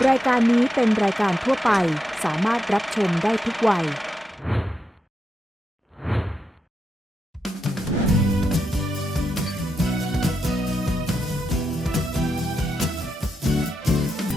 รายการนี้เป็นรายการทั่วไปสามารถรับชมได้ทุกวัย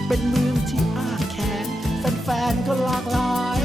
เป็นเมืองที่อ้าแขนแฟนๆก็หลากหลาย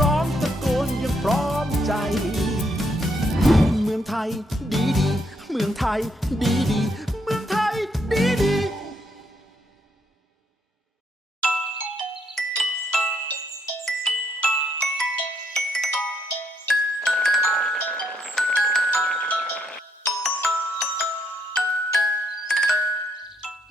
ร้องตะโกนอยังพร้อมใจ เมืองไทยดีดีเมืองไทยดีดี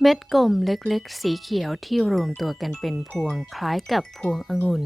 ม็ดกลมเล็กๆ สีเขียวที่รวมตัวกันเป็นพวงคล้ายกับพวงองุ่น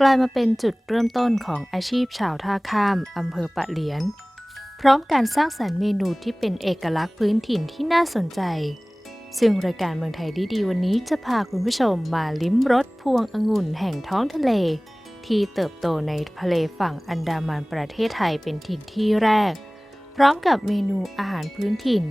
กลายมาเป็นจุดเริ่มต้นของอาชีพชาวท่าข้ามอำเภอปะเหลียน พร้อมการสร้างสรรค์เมนูที่เป็นเอกลักษณ์พื้นถิ่นที่น่าสนใจ ซึ่งรายการเมืองไทยดีๆวันนี้จะพาคุณผู้ชมมาลิ้มรสพวงองุ่นแห่งท้องทะเล ที่เติบโตในทะเลฝั่งอันดามันประเทศไทยเป็นถิ่นที่แรก พร้อมกับเมนูอาหารพื้นถิ่น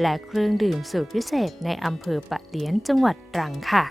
และเครื่องดื่มสูตรพิเศษในอำเภอปะเหลียนจังหวัดตรังค่ะ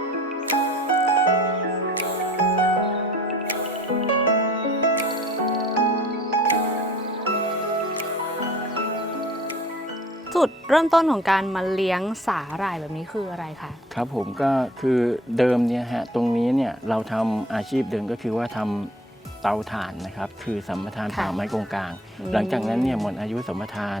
จุดเริ่มต้นของการมาเลี้ยงสาหร่ายแบบนี้คืออะไรคะครับผมก็คือเดิมเนี่ยฮะตรงนี้เนี่ยเราทำอาชีพเดิมก็คือว่าทำเตาถ่านนะครับคือสัมปทานค่ะป่าไม้กงกลางอืมหลังจากนั้นเนี่ยหมดอายุสัมปทาน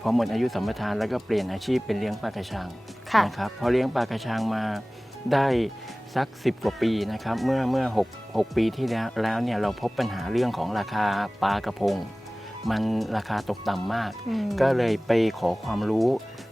พอหมดอายุสัมปทานแล้วก็เปลี่ยนอาชีพเป็นเลี้ยงปลากระชังค่ะนะครับพอเลี้ยงปลากระชังมาได้สัก 10 กว่าปีนะครับเมื่อเมื่อ 6 6 ปีที่แล้วแล้วเนี่ยเราพบปัญหาเรื่องของราคาปลากระพง มันราคาตกต่ำมาก อืม ก็เลยไปขอความรู้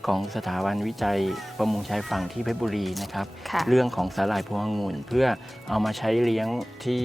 ของสถาบันวิจัยประมงชายฝั่งที่เพชรบุรีนะครับ ค่ะ เรื่องของสาหร่ายพวงองุ่นเพื่อเอามาใช้เลี้ยงที่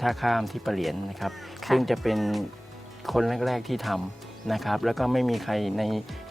ท่าข้ามที่ปะเหลียนนะครับ ค่ะ ซึ่งจะเป็นคนแรก ๆที่ทำนะครับ แล้วก็ไม่มีใครใน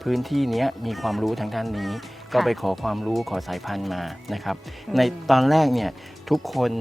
พื้นที่เนี้ยมีความรู้ทางด้านนี้ ก็ไปขอความรู้ขอสายพันธุ์มานะครับอืมในตอนแรกเนี่ยทุกคน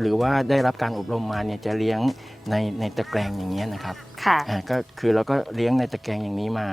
หรือว่าได้รับการอบรมมาเนี่ยจะเลี้ยงในในตะแกรงอย่างเงี้ยนะครับค่ะอ่าก็คือเราก็เลี้ยงในตะแกรงอย่างนี้มา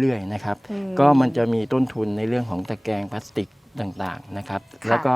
เรื่อยๆนะครับ อืม ก็มันจะมีต้นทุนในเรื่องของตะแกรงพลาสติกต่างๆนะครับ ค่ะแล้วก็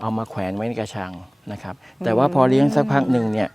เอามาแขวนไว้ในกระชังนะครับ แต่ว่าพอเลี้ยงสักพักหนึ่งเนี่ย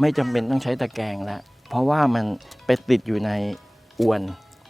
ไม่จำเป็นต้องใช้ตะแกรงแล้วเพราะว่ามันไปติดอยู่ในอวน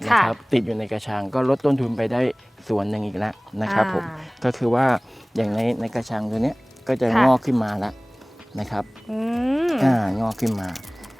นะครับ ติดอยู่ในกระชัง ก็ลดต้นทุนไปได้ส่วนหนึ่งอีกแล้วนะครับผม อ่า ก็คือว่าอย่างในในกระชังตัวเนี้ย ก็จะค่ะ งอกขึ้นมาแล้วนะครับอืม อ่างอกขึ้นมา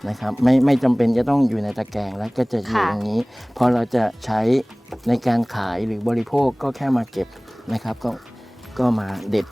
นะครับ ไม่ไม่จำเป็นจะต้องอยู่ในตะแกรงแล้วก็จะอยู่ค่ะอย่างนี้ พอเราจะใช้ในการขายหรือบริโภคก็แค่มาเก็บนะครับ ก็ก็มาเด็ด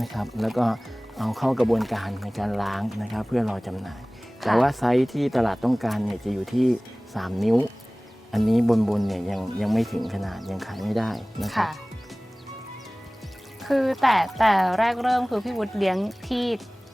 นะครับ แล้วก็เอาเข้ากระบวนการในการล้างนะครับ เพื่อรอจำหน่าย แต่ว่าไซส์ที่ตลาดต้องการเนี่ยจะอยู่ที่ 3 นิ้ว อันนี้บนบนๆเนี่ยยังยังไม่ถึงขนาดยังขายไม่ได้นะครัค่ะบ คือแต่แต่แรกเริ่มคือพี่วุฒิเลี้ยงที่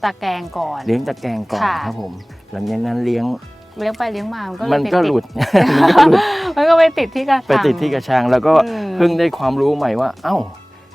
ตะแกรงก่อน เลี้ยงตะแกรงก่อนค่ะ ครับผม หลังจากนั้นเลี้ยงเลี้ยงไปเลี้ยงมามันก็เลยมันไปก็ติหลุด มันก็หลุดมันก็ไปติดที่กระชัง ไปติดที่กระชัง แล้วก็อืม เพิ่งได้ความรู้ใหม่ว่า เอ้า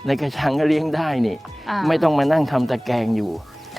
ในกระชังก็เลี้ยงได้นี่าไม่ต้องมานั่งทำตะแกรงอยู่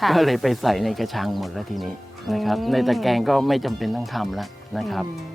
ค่ะ ก็เลยไปใส่ในกระชังหมดแล้วทีนี้นะครับ อืม ในตะแกรงก็ไม่จำเป็นต้องทำแล้วนะครับ อืม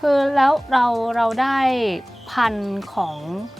คือแล้วเราเราได้ พันธุ์ของ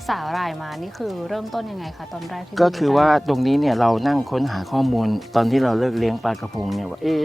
สาหร่ายมานี่คือเริ่มต้นยังไงคะตอนแรกที่ก็พี่วุฒิคือได้ว่าตรงนี้เนี่ยเรานั่งค้นหาข้อมูลตอนที่เราเลิกเลี้ยงปลากระพงเนี่ยว่าเอ๊ะ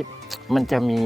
มันจะมี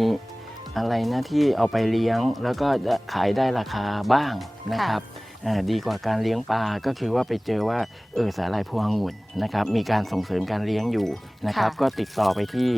อะไรนะที่เอาไปเลี้ยงแล้วก็ขายได้ราคาบ้างนะครับเอ่อดีกว่าการเลี้ยงปลาก็คือว่าไปเจอว่าเออสาหร่ายพวงองุ่นนะครับมีการส่งเสริมการเลี้ยงอยู่นะครับก็ติดต่อไปที่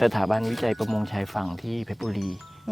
สถาบันวิจัยประมงชายฝั่งที่เพชรบุรี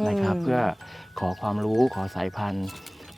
นะครับเพื่อขอความรู้ขอสายพันธุ์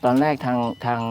ตอนแรกทางทาง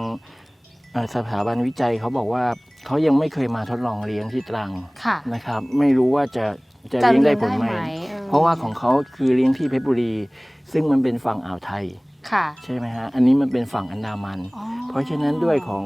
เอ่อสถาบันวิจัยเขาบอกว่าเขายังไม่เคยมาทดลองเลี้ยงที่ตรังค่ะนะครับ ไม่รู้ว่าจะจะเลี้ยงได้ผลไหมออเพราะว่าของเขาคือเลี้ยงที่เพชรบุรี ซึ่งมันเป็นฝั่งอ่าวไทยค่ะใช่ไหมฮะ อันนี้มันเป็นฝั่งอันดามันอ๋อเพราะฉะนั้นด้วยของ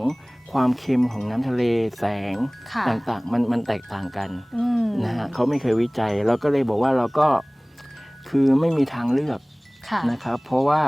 ความเค็มของน้ำทะเลแสงค่ะต่างๆ มันมันแตกต่างกันอืมนะฮะเขาไม่เคยวิจัยเราก็เลยบอกว่าเราก็คือไม่มีทางเลือกค่ะนะครับ เพราะว่า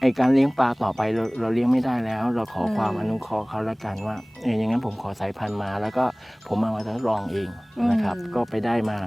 ไอการเลี้ยงปลาต่อไปเราเราเลี้ยงไม่ได้แล้ว เราขออืมความอนุเคราะห์เขาแล้วกันว่าเอออย่างนั้นผมขอสายพันธุ์มา แล้วก็ผมมามาทดลองเองนะครับก็ไปได้มา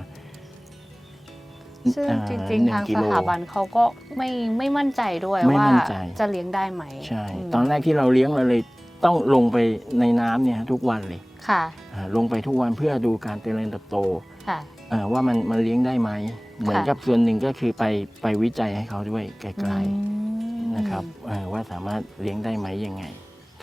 ซึ่งเอ่อจริงหๆทางกิสโลถาบันเขาก็ไม่ไม่มั่นใจด้วยไม่ว่ามั่นใจ จะเลี้ยงได้ไหมใช่ มตอนแรกที่เราเลี้ยงเราเลยต้องลงไปในน้ำเนี่ยทุกวันเลยค่ะอ่าลงไปทุกวันเพื่อดูการเจริญเติบโตค่ะ เอ่อว่ามันมันเลี้ยงได้ไหมเหมือนกับส่วนหนึ่งก็คือไปไปวิจัยให้เขาด้วยไกลอืมๆ นะครับเอ่อว่าสามารถเลี้ยงได้ไหมยังไง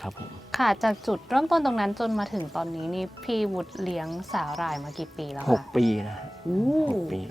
ครับผมค่ะจากจุดเริ่มต้นตรงนั้นจนมาถึงตอนนี้นี่พี่วุฒิเลี้ยงสาหร่ายมากี่ปีแล้วหกคะปีนะฮะอู้หกปี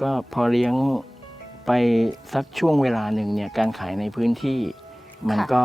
ก็พอเลี้ยงไปสักช่วงเวลาหนึ่งเนี่ยการขายในพื้นที่ มันก็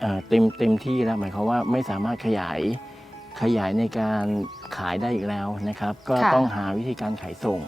เอ่อเต็มเต็มที่แล้วหมายความว่าไม่สามารถขยายขยายในการขายได้อีกแล้วนะครับ ก็ต้องหาวิธีการขายส่ง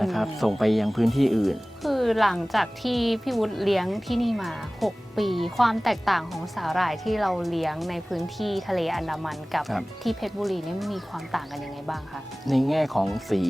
นะครับ ส่งไปยังพื้นที่อื่น คือหลังจากที่พี่วุฒิเลี้ยงที่นี่มา 6 ปี ความแตกต่างของสาหร่ายที่เราเลี้ยงในพื้นที่ทะเลอันดามันกับครับ ที่เพชรบุรีนี่มีความต่างกันยังไงบ้างคะ ในแง่ของสี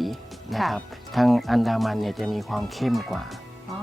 นะครับ ทางอันดามันเนี่ยจะมีความเข้มกว่าอ๋อ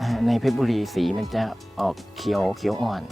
อ่าในเพชรบุรีสีมันจะออกเขียวเขียวอ่อน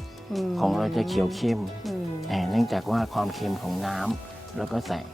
มของเราจะเขียวเข้มอืมเอ่อเนื่องจากว่าความเค็มของน้ำแล้วก็แสง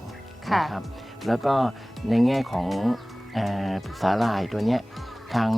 ค่ะ นะครับ แล้วก็ในแง่ของเอ่อ สาหร่ายตัวเนี้ยทาง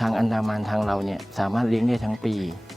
ทางอันดามันทางเราเนี่ยสามารถเลี้ยงได้ทั้งปี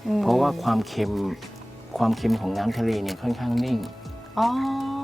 อืมเพราะว่าความเค็มความเค็มของน้ำทะเลเนี่ยค่อนข้างนิ่งอ๋อ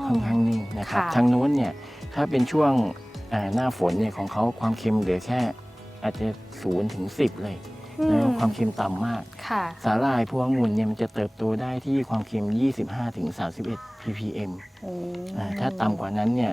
ค่อนข้างนิ่งนะครับค่ะทางโน้นเนี่ยถ้าเป็นช่วงเอ่อหน้าฝนเนี่ยของเขาความเค็มเหลือแค่อาจจะศูนย์ถึงสิบเลยอืนะมความเค็มต่ำมากค่ะสาหร่ายพวงองุ่นเนี่ยมันจะเติบโตได้ที่ความเค็ม 25-31 ppm โอ้อ่าถ้าต่ำกว่านั้นเนี่ย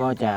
ก็จะ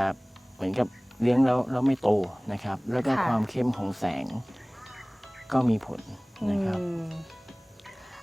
เหมือนกับ เลี้ยงแล้วแล้วไม่โตนะครับ แล้วก็ความเข้มของแสงก็มีผลนะครับ อืม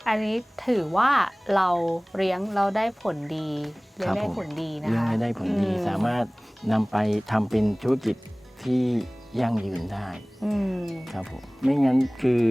อันนี้ถือว่าเราเลี้ยงเราได้ผลดีเลี้ยงได้ครับผม ผลดีนะคะเลี้ยงให้ได้ผลดีอืสามารถนำไปทำเป็นธุรกิจที่ยั่งยืนได้อืม ครับผมไม่งั้นคือ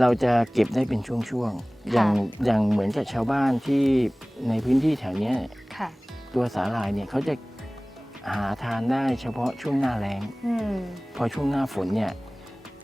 เราจะเก็บได้เป็นช่วงๆอย่างอย่างเหมือนกับชาวบ้านที่ในพื้นที่แถวเนี้ย ค่ะ ตัวสาหร่ายเนี่ยเขาจะ หาทานได้เฉพาะช่วงหน้าแล้งอืมพอช่วงหน้าฝนเนี่ย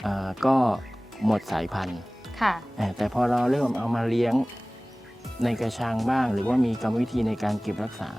เอ่อก็หมดสายพันธุ์ค่ะ เอ่อแต่พอเราเริ่มเอามาเลี้ยงในกระชังบ้าง หรือว่ามีกรรมวิธีในการเก็บรักษา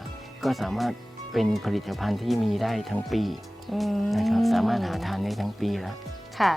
ก็สามารถเป็นผลิตภัณฑ์ที่มีได้ทั้งปีอืมนะครับสามารถหาทานได้ทั้งปีแล้ว ค่ะ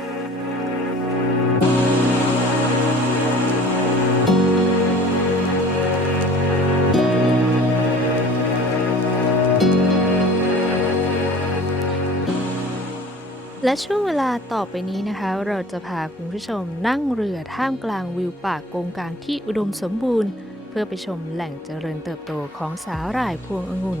ช่วงเวลาต่อไปนี้นะคะ เราจะพาคุณผู้ชมนั่งเรือท่ามกลางวิวป่าโกงกลางที่อุดมสมบูรณ์ เพื่อไปชมแหล่งเจริญเติบโตของสาหร่ายพวงองุ่น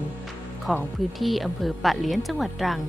ของพื้นที่อำเภอปะเหลียนจังหวัดตรัง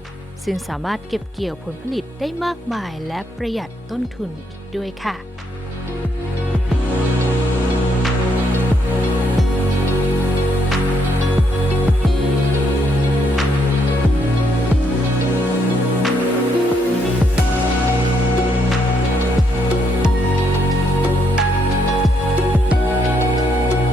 ซึ่งสามารถเก็บเกี่ยวผลผลิตได้มากมายและประหยัดต้นทุนอีกด้วยค่ะ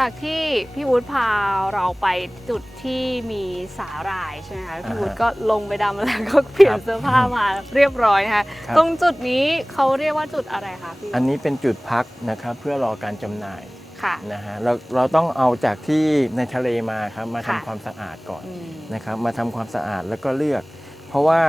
จากที่พี่วุฒิพาเราไปจุดที่มีสาหร่ายใช่ไหมคะพี่วุฒิก็ลงไปดำแล้วก็เปลี่ยนเสื้อผ้ามาเรียบร้อยนะคะครับตรงจุดนี้เขาเรียกว่าจุดอะไรคะพี่วุฒิอันนี้เป็นจุดพักนะครับเพื่อรอการจำหน่ายค่ะนะฮะเราเราต้องเอาจากที่ในทะเลมาครับมาทำค่ะความสะอาดก่อนอืมนะครับมาทำความสะอาดแล้วก็เลือก เพราะว่า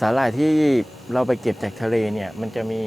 สาหร่ายที่เราไปเก็บจากทะเลเนี่ยมันจะมี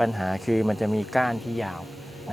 ปัญหาคือมันจะมีก้านที่ยาว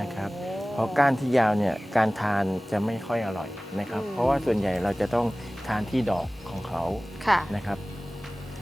นะครับโอ้ เพราะก้านที่ยาวเนี่ยการทานจะไม่ค่อยอร่อยนะครับอืมเพราะว่าส่วนใหญ่เราจะต้องทานที่ดอกของเขาค่ะนะครับ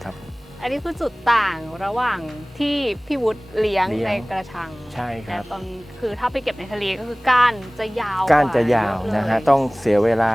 ครับ อันนี้คือจุดต่างระหว่างที่พี่วุฒิเลี้ยงเลี้ยง ในกระชังใช่คแต่รับตอนคือถ้าไปเก็บในทะเลก็คือก้านจะยาวก้านจะยาวกเอนะฮะเลยต้องเสียเวลา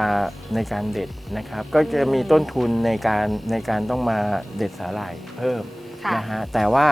ในการเด็ดนะครับ ก็จะมีอืมต้นทุนในการในการต้องมาเด็ดสาหร่ายเพิ่มค่ะนะฮะแต่ว่า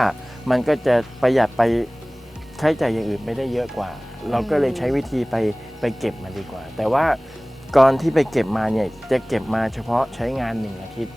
มันก็จะประหยัดไป ใช้จ่ายอย่างอื่นไม่ได้เยอะกว่า เราก็เลยใช้วิธีไปไปเก็บมาดีกว่า แต่ว่าก่อนที่ไปเก็บมาเนี่ยจะเก็บมาเฉพาะใช้งานหนึ่งอาทิตย์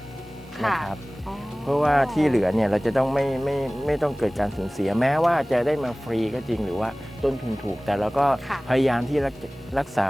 นะครับอ๋อเพราะว่าที่เหลือเนี่ยเราจะต้องไม่ไม่ไม่ต้องเกิดการสูญเสียแม้ว่าจะได้มาฟรีก็จริงหรือว่าต้นทุนถูก แต่เราก็ค่ะพยายามที่รักรักษา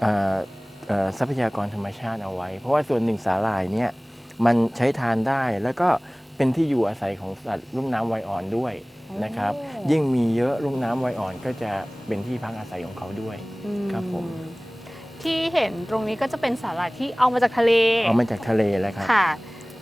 เอ่อเอ่อทรัพยากรธรรมชาติเอาไว้ เพราะว่าส่วนหนึ่งสาหร่ายเนี่ยมันใช้ทานได้แล้วก็เป็นที่อยู่อาศัยของสัตว์ลุ่มน้ำไวอ่อนด้วย นะครับโอ้ยิ่งมีเยอะลุ่มน้ำไวอ่อนก็จะเป็นที่พักอาศัยของเขาด้วยอืครับผม ที่เห็นตรงนี้ก็จะเป็นสาหร่ายที่เอามาจากทะเลเอามาจากทะเลแล้วครับค่ะ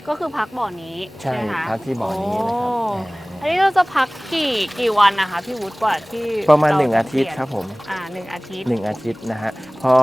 ก็คือพักบ่อนี้ใช่ไหมคะพักที่บ่อนี้นะครับโอ้อ่าอันนี้เราจะพักกี่กี่วันนะคะพี่วุฒิกว่าที่ประมาณเหนึ่งอาทิตย์เปลี่นครับผมอ่าหนึ่งอาทิตย์หนึ่งอาทิตย์นะฮะพอ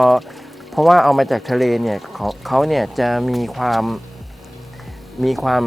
เพราะว่าเอามาจากทะเลเนี่ยของเขาเนี่ยจะมีความมีความ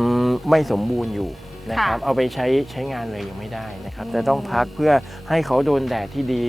ไม่สมบูรณ์อยู่ นะครับค่ะเอาไปใช้ใช้งานเลยยังไม่ได้นะครับอืมแต่ต้องพักเพื่อให้เขาโดนแดดที่ดี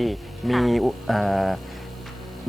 มีอุเอ่อ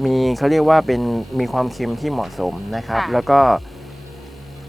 มีเขาเรียกว่าเป็นมีความเค็มที่เหมาะสมนะครับค่ะแล้วก็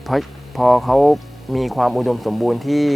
พอพอเขามีความอุดมสมบูรณ์ที่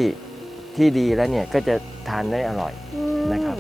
ที่ดีแล้วเนี่ยก็จะทานได้อร่อยอืมนะครับ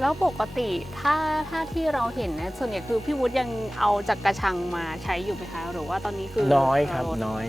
แล้วปกติถ้าถ้าที่เราเห็นนะส่วนใหญ่คือพี่วุฒิยังเอาจากกระชังมาใช้อยู่ไหมคะ หรือว่าตอนนี้คือน้อยครับลดน้อย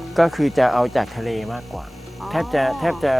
มก็คือจะเอาจากทะเลมากกว่าอ๋อ แทบจะแทบจะ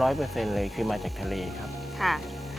ร้อยเปอร์เซ็นต์เลยคือมาจากทะเลครับ ค่ะ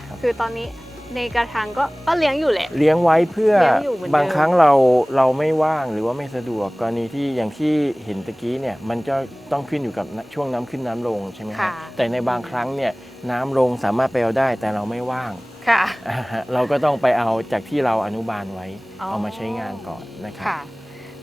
ครับ คือตอนนี้ในกระชังก็ก็เลี้ยงอยู่แหละ เลี้ยงไว้เพื่อเลี้ยงอยู่เหมือนเดิม บางครั้งเราเราไม่ว่างหรือว่าไม่สะดวกกรณีที่อย่างที่เห็นตะกี้เนี่ยมันจะต้องขึ้นอยู่กับช่วงน้ำขึ้นน้ำลงใช่ไหมครัค่ะบแต่ในบางครั้งเนี่ยน้ำลงสามารถไปเอาได้แต่เราไม่ว่าง ค่ะ อ่าฮะเราก็ต้องไปเอาจากที่เราอนุบาลไว้ อ๋อ เอามาใช้งานก่อนนะครับ ค่ะ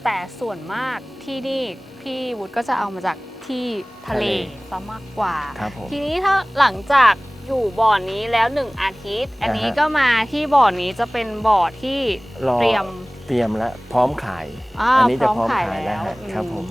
แต่ส่วนมากที่นี่พี่วุฒิก็จะเอามาจาก ที่ทะเลทะเลซะมากกว่า ครับผม ทีนี้ถ้าหลังจากอยู่บ่อนี้แล้วหนึ่งอาทิตย์ อันนี้อ่าฮะ ก็มาที่บ่อนี้จะเป็นบ่อที่รอเตรียม เตรียมแล้วพร้อมขายอ่าอันนี้จะพร้อมพร้อมขายขายแล้วฮะแล้วครับอืมผม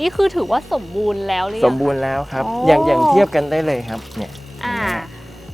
นี่คือถือว่าสมบูรณ์แล้วหรือยัง สมบูรณ์แล้วครับอ๋อออย่างอย่างเทียบกันได้เลยครับเนี่ย อ่า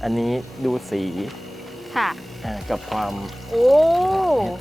อันนี้ดูสีค่ะ อ่ากับความโอ้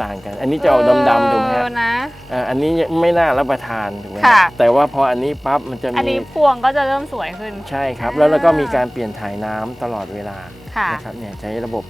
ต่างกัน อันนี้จะออกดำๆถูกไหมเอฮะอนะ อ่าอันนี้ไม่น่ารับประทานถูกไหมฮะค่ะ แต่ว่าพออันนี้ปั๊บมันจะอันมีนี้พวงก็จะเริ่มสวยขึ้น ใช่ครับอ่าแล้วเราก็มีการเปลี่ยนถ่ายน้ำตลอดเวลา ค่ะ นะครับเนี่ยใช้ระบบ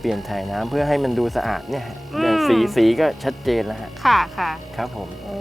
เปลี่ยนถ่ายน้ำเพื่อให้มันดูสะอาดเนี่ยฮะอืม อย่างสีสีก็ชัดเจนแล้วฮะค่ะค่ะ ครับผมโอ้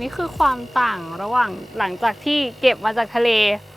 นี่คือความต่างระหว่างหลังจากที่เก็บมาจากทะเล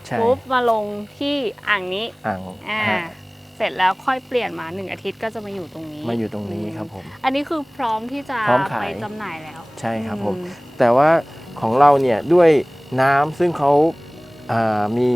ใช่ปุ๊บมาลงที่อ่างนี้ อ่างอ่า ฮะ เสร็จแล้วค่อยเปลี่ยนมาหนึ่งอาทิตย์ก็จะมาอยู่ตรงนี้มาอยู่ตรงนี้ครับผม อันนี้คือพร้อมที่จะพร้อมขาย ไปจำหน่ายแล้ว ใช่ครับผม อืแต่ว่าของเราเนี่ยด้วยน้ำซึ่งเขาอ่ามี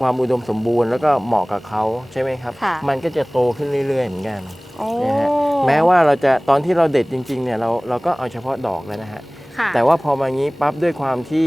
ความอุดมสมบูรณ์ แล้วก็เหมาะกับเขาใช่ไหมครับ ค่ะ มันก็จะโตขึ้นเรื่อย ๆ เหมือนกัน โอ้นะฮะ แม้ว่าเราจะตอนที่เราเด็ดจริงๆเนี่ยเราเราก็เอาเฉพาะดอกแล้วนะฮะ ค่ะแต่ว่าพอมางี้ปั๊บด้วยความที่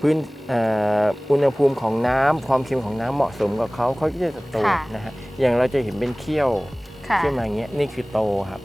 พื้นเอ่ออุณหภูมิของน้ำความเค็มของน้ำเหมาะสมกับเขาเขาก็จะโตค่ะนะฮะอย่างเราจะเห็นเป็นเขี้ยวค่ะขึ้นมาอย่างเงี้ยนี่คือโตครับ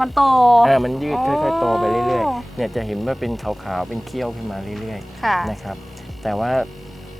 มันโตอ่ามันยืดอ๋อค่อยๆโตไปเรื่อยๆเนี่ยจะเห็นว่าเป็นขาวๆเป็นเขี้ยวขึ้นมาเรื่อยค่ะๆนะครับ แต่ว่า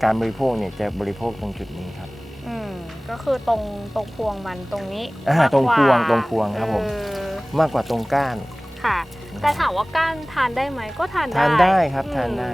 การบริโภคเนี่ยจะบริโภคตรงจุดนี้ครับอืมก็คือตรงตรงพวงมันตรงนี้อ่ามากกตรงพวงาตรงพวงครับผมเออมากกว่าตรงก้านค่ะ แต่ถามว่าก้านทานได้ไหมก็ทานได้ทานได้ครับอืมทานได้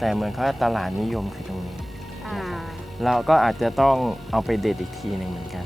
แต่เหมือนเขาตลาดนิยมคือตรงนี้ อ่า เราก็อาจจะต้องเอาไปเด็ดอีกทีหนึ่งเหมือนกัน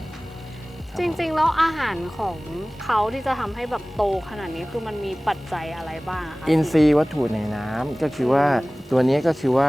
คบจริงๆ แล้วอาหารของเขาที่จะทำให้แบบโตขนาดนี้คือมันมีปัจจัยอะไรบ้างอะคะ อินทรีย์วัตถุในน้ำก็คือว่าอืมตัวนี้ก็คือว่า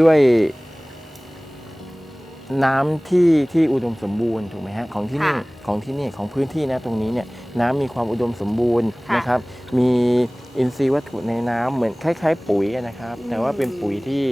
ด้วย น้ำที่ที่อุดมสมบูรณ์ถูกไหมฮะของที่นี่ของที่นี่ของพื้นที่นะตรงนี้เนี่ยน้ำมีความอุดมสมบูรณ์นะครับ มีอินทรีย์วัตถุในน้ำเหมือนคล้าย ๆ ปุ๋ยอะนะครับ แต่ว่าเป็นปุ๋ยที่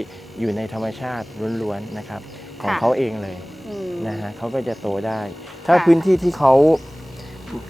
อยู่ในธรรมชาติล้วนๆนะครับ ของเขาเองเลยอืมนะฮะเขาก็จะโตได้ ถ้าค่ะพื้นที่ที่เขา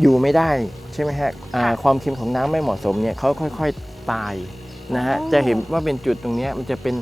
อยู่ไม่ได้ใช่ไหมฮะอ่าค่ะความเค็มของน้ำไม่เหมาะสมเนี่ยเขาค่อย ๆตายนะฮะอ๋อจะเห็นว่าเป็นจุดตรงเนี้ยมันจะเป็น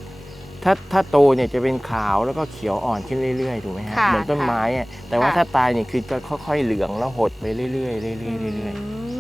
ถ้าถ้าโตเนี่ยจะเป็นขาวแล้วก็เขียวอ่อนขึ้นเรื่อยๆถูกไหมฮะค่ะเหมือนต้นไม้อะแต่ว่าค่ะ ถ้าตายเนี่ยคือจะค่อยๆเหลืองแล้วหดไปเรื่อยๆเรื่อยๆเรื่อย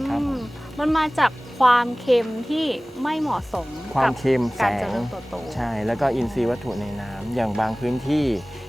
ครับผมอืมมันมาจากความเค็มที่ไม่เหมาะสมๆความกับเค็มแสการเจง ริญเติบโต ใช่ แล้วก็อินทรีย์วัตถุในน้ำอย่างบางพื้นที่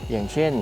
อย่างเช่น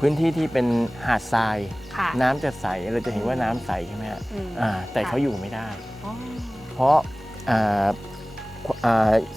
พื้นที่ที่เป็นหาดทราย ค่ะน้ำจะใสเราจะเห็นว่าน้ำใสใช่ไหมฮะอืมอ่าแต่ค่ะเขาอยู่ไม่ได้ อ๋อเพราะอ่าอ่า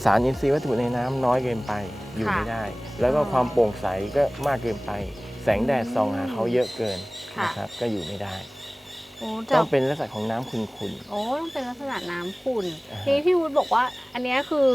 สารอินทรีย์วัตถุในน้ำน้อยเกินไปอยู่ไม่ได้ แล้วก็อ๋อความโปร่งใสก็มากเกินไป แสงแดดส่องหาเขาเยอะเกินค่ะนะครับก็อยู่ไม่ได้โอ้ต้แต่องเป็นลักษณะของน้ำขุ่นโอ้ต้องเป็นลักษณะน้ำขุ่นอ่าฮะทีนี้พี่วุฒิบอกว่า อันเนี้ยคือ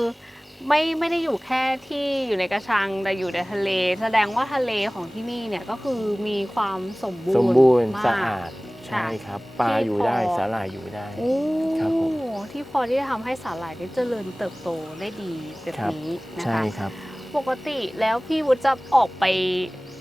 ไม่ไม่ได้อยู่แค่ที่อยู่ในกระชังแต่อยู่ในทะเล แสดงว่าทะเลของที่นี่เนี่ยก็คือมีความสมบูรๆณ์สมบูรณ์มกสะอาด ใช่ครับ ปลาอยู่ได้สาหร่ายอยู่ได้ โอ้ครับผม ที่พอที่จะทำให้สาหร่ายได้เจริญเติบโตได้ดีแบบครับนี้นะใช่คะ ครับ ปกติแล้วพี่วุฒิจะออกไป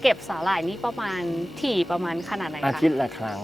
เก็บสาหร่ายนี่ประมาณถี่ประมาณขนาดไหนคะอาทิตย์ละครั้ง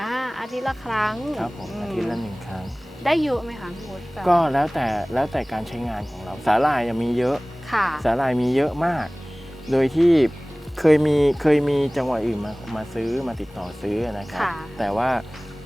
อ่าอาทิตย์ละครั้งครับผมอาทิตย์ละหนึ่งครั้ง ได้เยอะไหมคะพี่วุฒิแบบก็แล้วแต่แล้วแต่การใช้งานของเราสาหร่ายอะมีเยอะ ค่ะ สาหร่ายมีเยอะมาก โดยที่ เคยมีเคยมีจังหวัดอื่นมามาซื้อมาติดต่อซื้อนะครับค่ะ แต่ว่า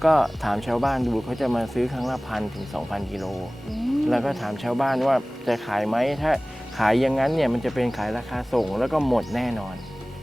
ก็ถามชาวบ้านดูเขาจะมาซื้อครั้งละพันถึง 2,000กิโล อืมแล้วก็ถามชาวบ้านว่าจะขายไหมถ้าขายอย่างนั้นเนี่ยมันจะเป็นขายราคาส่งแล้วก็หมดแน่นอน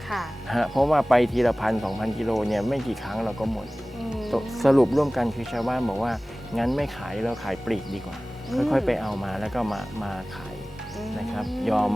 ค่ะฮะเพราะว่าไปทีละพันสองพันกิโลเนี่ยไม่กี่ครั้งเราก็หมดอืมสสรุปร่วมกันคือชาวบ้านบอกว่างั้นไม่ขายเราขายปลีกดีกว่าค่อยๆไปเอามาแล้วก็มามาขายนะครับ ยอม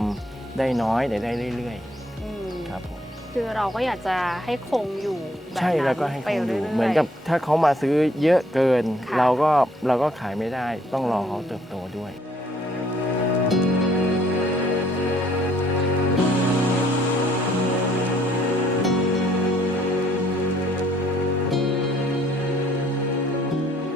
ได้น้อยแต่ได้เรื่อยอืมๆ ครับผมคือเราก็อยากจะให้คงอยู่แบบใช่นั้นแล้วก็ให้ไปเขาดูรื่ยๆเหมือนกับถ้าเขามาซื้อเยอะเกินค่ะเราก็เราก็ขายไม่ได้ต้องรออืมเขาเติบโตด้วย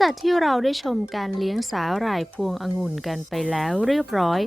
จากที่เราได้ชมการเลี้ยงสาหร่ายพวงองุ่นกันไปแล้วเรียบร้อย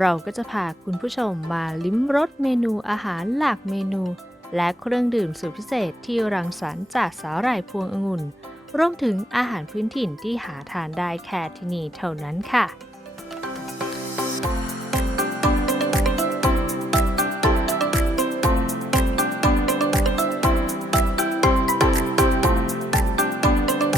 เราก็จะพาคุณผู้ชมมาลิ้มรสเมนูอาหารหลากเมนู และเครื่องดื่มสุดพิเศษที่รังสรรค์จากสาหร่ายพวงองุ่นรวมถึงอาหารพื้นถิ่นที่หาทานได้แค่ที่นี่เท่านั้นค่ะ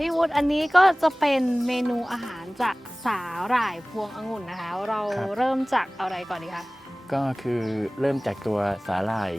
พี่วุฒิอันนี้ก็จะเป็นเมนูอาหารจากสาหร่ายพวงองุ่นนะคะ เราครับ เริ่มจากอะไรก่อนดีคะก็คือเริ่มจากตัวสาหร่าย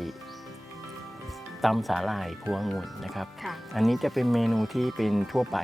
ตำสาหร่ายพวงองุ่นนะครับ ค่ะ อันนี้จะเป็นเมนูที่เป็นทั่วไป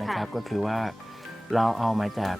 นะครับ ค่ะ ก็คือว่าเราเอามาจาก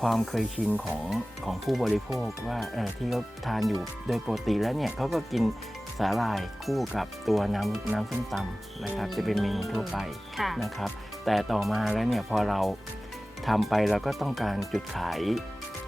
ความเคยชินของของผู้บริโภคว่าเออที่เขาทานอยู่โดยปกติแล้วเนี่ยเขาก็กินสาหร่ายคู่กับตัวน้ำน้ำส้มตำนะครับ จะเป็นเมนูทั่วไปค่ะ นะครับ แต่ต่อมาแล้วเนี่ยพอเราทำไปเราก็ต้องการจุดขาย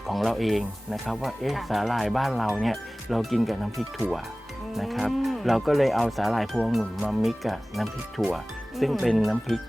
ของเราเองนะครับ ว่าเอ๊ะค่ะสาหร่ายบ้านเราเนี่ยเรากินกับน้ำพริกถั่วนะครับอืมเราก็เลยเอาสาหร่ายพวงองุ่นมามิกกับน้ำพริกถั่ว ซึ่งอืมเป็นน้ำพริก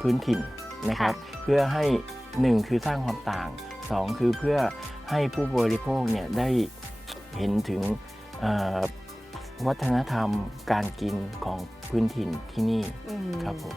พื้นถิ่นนะครับค่ะเพื่อให้หนึ่งคือสร้างความต่างสองคือเพื่อให้ผู้บริโภคเนี่ยได้เห็นถึงเอ่อวัฒนธรรมการกินของพื้นถิ่นที่นี่อืมครับผม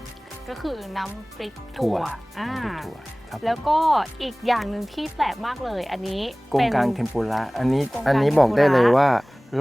ก็คือน้ำพริกถั่ถั่วว อ่าน้ำพริกถั่วครับผมแล้วก็อีกอย่างหนึ่งที่แปลกมากเลย อันนี้กงเป็น กลางเทมปุระอันนี้กงกลางอันนี้บอกได้เลยเทมปุระว่า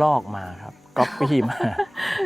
ลอกมาครับก๊อปปี้มา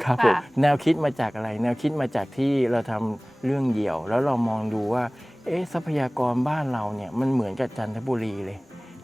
ครับผมค่ะ แนวคิดมาจากอะไร แนวคิดมาจากที่เราทำเรื่องเดี่ยว แล้วเรามองดูว่า เอ๊ะทรัพยากรบ้านเราเนี่ยมันเหมือนกับจันทบุรีเลย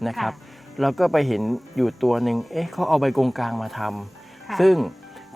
นะครับ เราก็ไปเห็นอยู่ตัวหนึ่งเอ๊ะเขาเอาใบกงกลางมาทำ ค่ะ ซึ่ง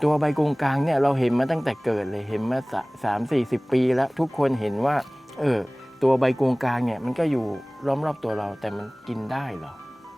ตัวใบกงกลางเนี่ยเราเห็นมาตั้งแต่เกิดเลยเห็นมาสามสี่สิบปีแล้วทุกคนเห็นว่า เออ ตัวใบกงกลางเนี่ยมันก็อยู่ล้อมรอบตัวเราแต่มันกินได้เหรอ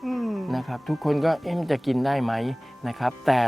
อืมนะครับ ทุกคนก็เอ๊ะมันจะกินได้ไหมนะครับ แต่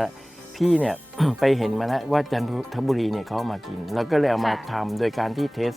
พี่เนี่ยไปเห็นมาแล้วว่าจันทบุรีเนี่ยเขาเอามากิน แล้วก็เลยเอามาทำโดยการที่เทส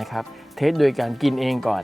นะครับ เทสโดยการกินเองก่อน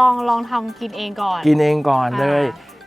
ลองลองทำกินเองก่อน กินเองก่อนเลย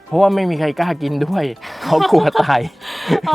เพราะว่าไม่มีใครกล้ากินด้วย เขากลัวตาย เอ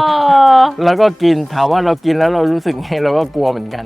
อแล้วก็กินถามว่าเรากินแล้วเรารู้สึกไงเราก็กลัวเหมือนกัน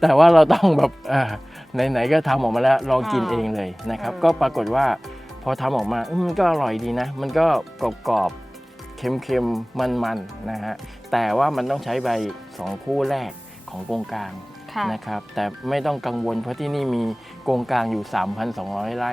แต่ว่าเราต้องแบบเออไหนๆก็ทำออกมาแล้วลองกินอ่าเองเลยนะครับเออก็ปรากฏว่าพอทำออกมาอืมมันก็อร่อยดีนะ มันก็กรอบๆเค็มๆมันๆนะฮะแต่ว่ามันต้องใช้ใบสองคู่แรกของกงกลางค่ะ นะครับแต่ไม่ต้องกังวลเพราะที่นี่มีกงกลางอยู่ 3,200 ไร่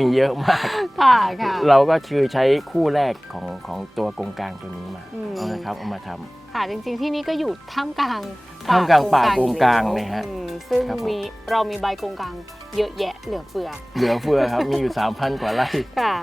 มีเยอะมากค่ะค่ะเราก็คือใช้คู่แรกของของตัวกงกลางตัวนี้มาอืมเอานะครับเอามาทำค่ะจริงๆที่นี่ก็อยู่ท่ามกลางท่ามกลางป่าโโกงกลางเลยฮะอืมซึ่งครับผมมีเรามีใบโกงกลางเยอะแยะเหลือเฟือ เหลือเฟือครับมีอยู่ 3,000 กว่าไร่ค่ะ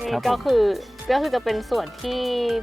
นี่ครับผมก็คือก็คือจะเป็นส่วนที่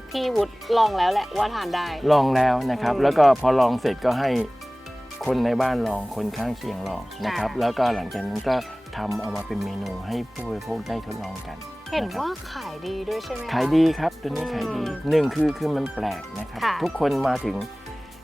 พี่วุฒิลองแล้วแหละว่าทานได้ ลองแล้วนะครับอืมแล้วก็พอลองเสร็จก็ให้ คนในบ้านลองคนข้างเคียงลองนะครับค่ะแล้วก็หลังจากนั้นก็ทำเอามาเป็นเมนูให้ผู้บริโภคได้ทดลองกัน เห็นนะครับว่าขายดีด้วยใช่ไหมคะขายดีครับตัวนี้ขายดีอืมหนึ่งคือคือมันแปลกนะครับค่ะทุกคนมาถึง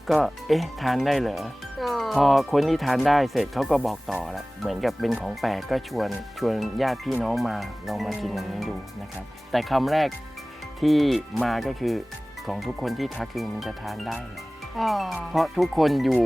ก็เอ๊ะทานได้เหรอเออพอคนที่ทานได้เสร็จเขาก็บอกต่อแล้วเหมือนกับเป็นของแปลกก็ชวนชวนญาติพี่น้องมาลองมากินอย่างนี้ดูนะครับ แต่คำแรกที่มาก็คือของทุกคนที่ทักคือมันจะทานได้เหรออ๋อเพราะทุกคนอยู่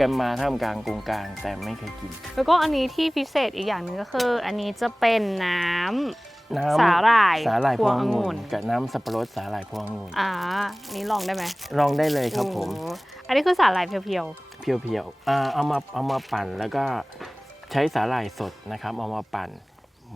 กันมาท่ามกลางกงกลาง แต่ไม่เคยกิน แล้วก็อันนี้ที่พิเศษอีกอย่างหนึ่งก็คือ อันนี้จะเป็นน้ำ น้ำสาหร่ายสาหร่ายพวงพวงอองุ่งุ่นนกับน้ำสับปะรดสาหร่ายพวงองุ่นอ่านี่ลองได้ไหมลองได้เลยครับผม โอ้อันนี้คือสาหร่ายเพียวเพียวๆอ่าเอามาเอามาปั่นแล้วก็ใช้สาหร่ายสดนะครับ เอามาปั่น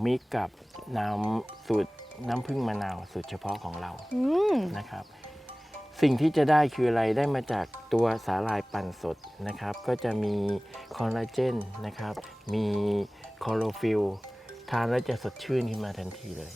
มิกกับน้ำสูตรน้ำผึ้งมะนาวสูตรเฉพาะของเราๆอืมนะครับ สิ่งที่จะได้คืออะไรได้มาจากตัวสาหร่ายปั่นสดนะครับ ก็จะมีคอลลาเจนนะครับ มีคลอโรฟิลทานแล้วจะสดชื่นขึ้นมาทันทีเลย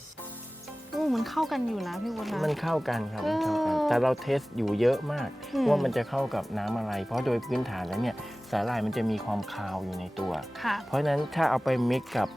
โอ้มันเข้ากันอยู่นะพี่วุฒินะ มันเข้ากันครับมันเข้ากันเออแต่เราเทสอยู่เยอะมาก อืม ว่ามันจะเข้ากับน้ำอะไร เพราะโดยพื้นฐานแล้วเนี่ยสาหร่ายมันจะมีความคาวอยู่ในตัว ค่ะ เพราะฉะนั้นถ้าเอาไปมิกกับ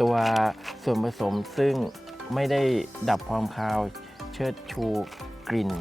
ตัวส่วนผสมซึ่งไม่ได้ดับความคาวเชิดชูกลิ่น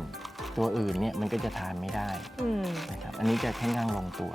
ตัวอื่นเนี่ยมันก็จะทานไม่ได้อืมนะครับอันนี้จะค่อนข้างลงตัว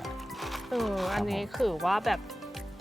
เอออันนี้ผมคือว่าแบบ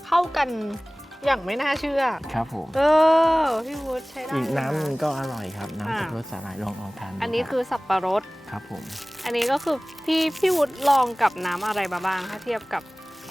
เข้ากันอย่างไม่น่าเชื่อ ครับผม เออพี่วุฒิใช้ได้อีกน้ำหเลยนึงนะก็อร่อยครับ น้ำอ่าสับปะรดสาหร่ายลองลองทานดูอันนี้รับคือสับปะรด ครับผม อันนี้ก็คือพี่พี่วุฒิลองกับน้ำอะไรมาบ้างถ้าเทียบกับ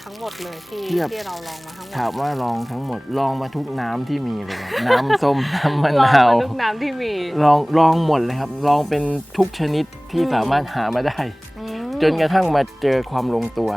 ทั้งหมดเลยที่ที่เราลองมาทั้งหมดถามว่าลองทั้งหมดลองมาทุกน้ำที่มีเลยครับน้ำส้ม น้ำมะลองนาวมาทุกน้ำที่มีลองลองหมดเลยครับ ลองเป็นทุกชนิดที่อืมสามารถหามาได้ อืมจนกระทั่งมาเจอความลงตัว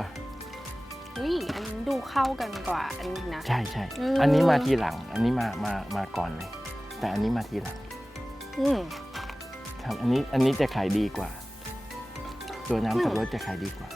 นี่อันนี้ดูเข้ากันกว่าอันนี้นะ ใช่ใช่อืม อันนี้มาทีหลัง อันนี้มามามาก่อนเลย แต่อันนี้มาทีหลังอืม ครับอันนี้อันนี้จะขายดีกว่า ตัวน้ำสับปะรดจะขายดีกว่า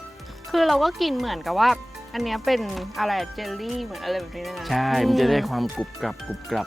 คือเราก็กินเหมือนกับว่า อันเนี้ยเป็นอะไรเจลลี่เหมือนอะไรแบบนี้นะใช่ มันจะได้ความกรุบกรับกรุบกรับ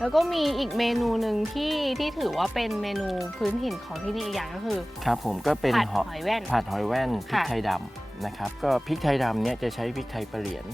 แล้วก็มีอีกเมนูหนึ่งที่ที่ถือว่าเป็นเมนูพื้นถิ่นของที่นี่อีกอย่างก็คือ ครับผมก็เป็นผัดหอหอยแว่น ผัดหอยแว่นพริกค่ะไทยดำนะครับ ก็พริกไทยดำเนี่ยจะใช้พริกไทยประเหลียน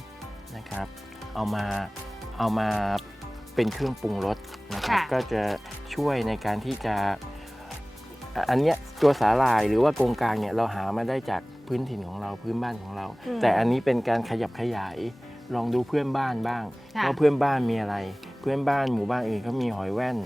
นะครับ เอามาเอามาเป็นเครื่องปรุงรสนะครับ ค่ะ ก็จะช่วยในการที่จะอะอันเนี้ยตัวสาหร่ายหรือว่ากงกลางเนี่ยเราหามาได้จาก พื้นถิ่นของเราพื้นบ้านของเรา อืมแต่อันนี้เป็นการขยับขยาย ลองดูเพื่อนบ้านบ้างค่ะ ว่าเพื่อนบ้านมีอะไร เพื่อนบ้านหมู่บ้านอื่นเขามีหอยแว่น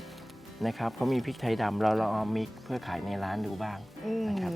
นะครับเขามีพริกไทยดำเราเราเอามิกเพื่อขายในร้านดูบ้าง อืมนะครับ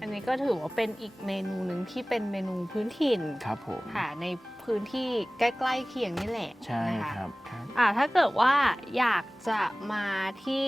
อันนี้ก็ถือว่าเป็นอีกเมนูหนึ่งที่เป็นเมนูพื้นถิ่นครับผมค่ะในพื้นที่ใกล้ๆเคียงนี่แหละใช่นะคะ ครับครับ อ่าถ้าเกิดว่าอยากจะมาที่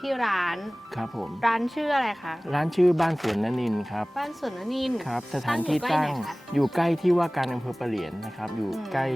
ที่ร้าน ครับผม ร้านชื่ออะไรคะ ร้านชื่อบ้านสวนนนินครับ บ้านสวนนนิน ครับ สถานที่ตั้ตั้งงออยู่ยู่ใกล้ที่ว่าการอำเภอปะเหลียนนะครับ อยู่อืมใกล้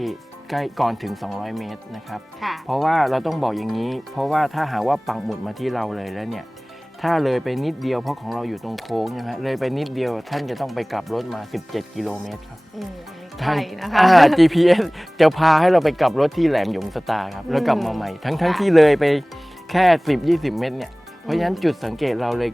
ใกล้ก่อนถึง 200 เมตรนะครับค่ะเพราะว่าเราต้องบอกอย่างนี้ เพราะว่าถ้าหากว่าปักหมุดมาที่เราเลยแล้วเนี่ย ถ้าเลยไปนิดเดียวเพราะของเราอยู่ตรงโค้งใช่ไหมเลยไปนิดเดียวท่านจะต้องไปกลับรถมา 17 กิโลเมตรครับอืมอันนี้ไกท่าลนนะคะอ่า GPS จะพาให้เราไปกลับรถที่แหลมหยงสตาร์ครับ แล้วกลับมาใหม่ ทั้งทั้งค่ะที่เลยไป แค่ 10-20 เมตรเนี่ย เพราะฉะนั้นจุดสังเกตเราเลย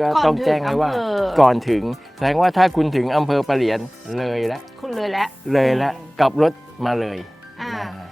ก็ก่อนต้องแจ้งไว้ว่าถึงอำเภอก่อนถึงแสดงว่าถ้าคุณถึงอำเภอปะเหลียนเลยแล้วคุณเลยแล้วเลยแล้วอืมกลับรถมาเลยอ่าอ่า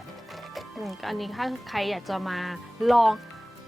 อืมก็อันนี้ถ้าใครอยากจะมาลอง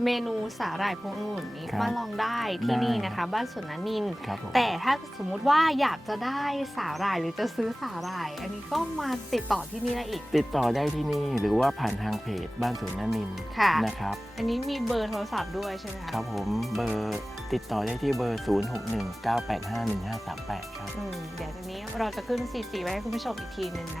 เมนูสาหร่ายพวงองุ่นนี้ครับมาลองได้ที่ได้ นี่นะคะ บ้านสวนนนิน ครับผมแต่ถ้าสมมุติว่าอยากจะได้สาหร่ายหรือจะซื้อสาหร่าย อันนี้ก็มาติดต่อที่นี่ได้อีกติดต่อได้ที่นี่หรือว่าผ่านทางเพจบ้านสวนนนินค่ะ นะครับ อันนี้มีเบอร์โทรศัพท์ด้วยใช่ไหมคะครับผมเบอร์ติดต่อได้ที่เบอร์ 0619851538 ครับ อืมเดี๋ยวทีนี้เราจะขึ้น CG ไว้ให้คุณผู้ชมอีกทีหนึ่งน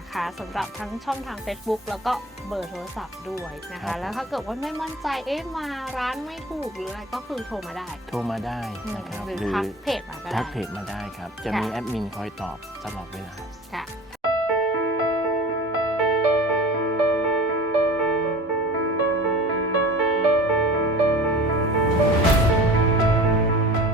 ะคะสำหรับทั้งช่องทาง Facebook แล้วก็เบอร์โทรศัพท์ด้วยนะครัคะ บ แล้วถ้าเกิดว่าไม่มั่นใจเอ๊ะมาร้านไม่ถูกหรืออะไรก็คือโทรมาได้ โทรมาได้อืมนะครับหรือหรือทักเพจมาก็ได้ทักเพจมาได้ครับจะค่ะมีแอดมินคอยตอบตลอดเวลาค่ะ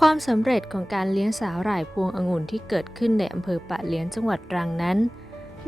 ความสำเร็จของการเลี้ยงสาหร่ายพวงองุ่นที่เกิดขึ้นในอำเภอปะเหลียนจังหวัดตรังนั้น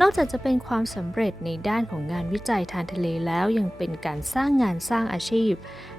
นอกจากจะเป็นความสำเร็จในด้านของงานวิจัยทางทะเลแล้วยังเป็นการสร้างงานสร้างอาชีพ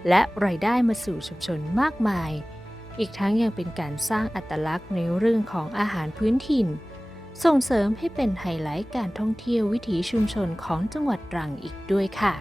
และรายได้มาสู่ชุมชนมากมาย อีกทั้งยังเป็นการสร้างอัตลักษณ์ในเรื่องของอาหารพื้นถิ่น ส่งเสริมให้เป็นไฮไลท์การท่องเที่ยววิถีชุมชนของจังหวัดตรังอีกด้วยค่ะ